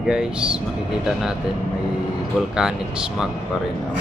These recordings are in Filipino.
Guys, makikita natin may volcanic smog pa rin ang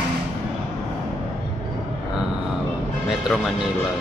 ah, Metro Manila.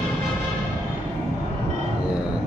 Ayan.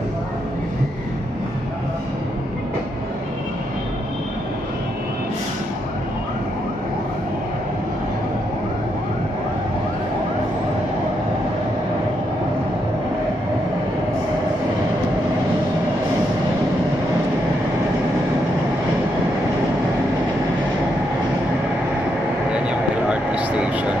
Yan yung LRT station.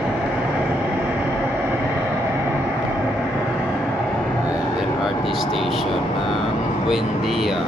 Ayan, LRT station ng Buendia.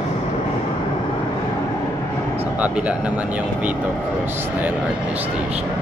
Sa kabila naman yung Vito Cruz na LRT station.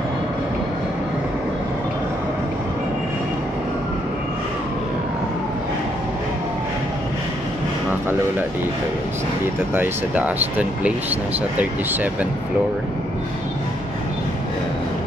Mga kalula dito guys. Dito tayo sa The Aston Place. Nasa 37th floor.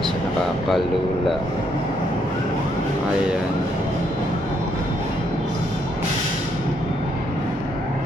Ayan, sa nakakalula. Ayan.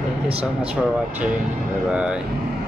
Thank you so much for watching. Bye-bye.